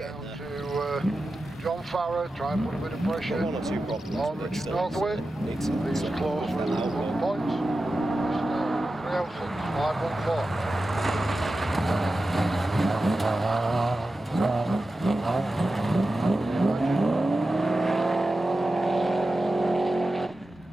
Uh, Farah, try and put a bit of pressure. One or two problems. On but Richard Northway. it's- it's These sort close for an outlook. one points. Still 306, 514.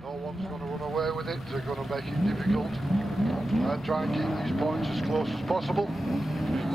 No one's going to run away with it. They're going to make it difficult. And try and keep these points as close as possible.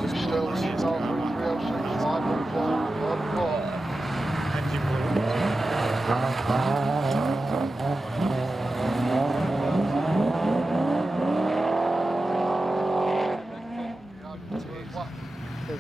It's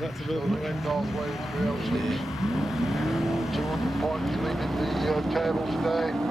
that's a little bit of a Richard Northway, 306. 200 points leading the uh, table today.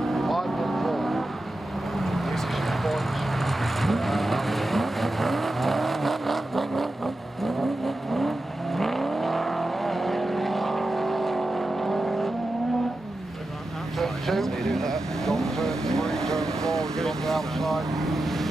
turn two. Uh, Don't turn three, turn four, get on the outside.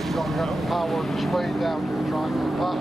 You've got to the power and speed down to try and get past.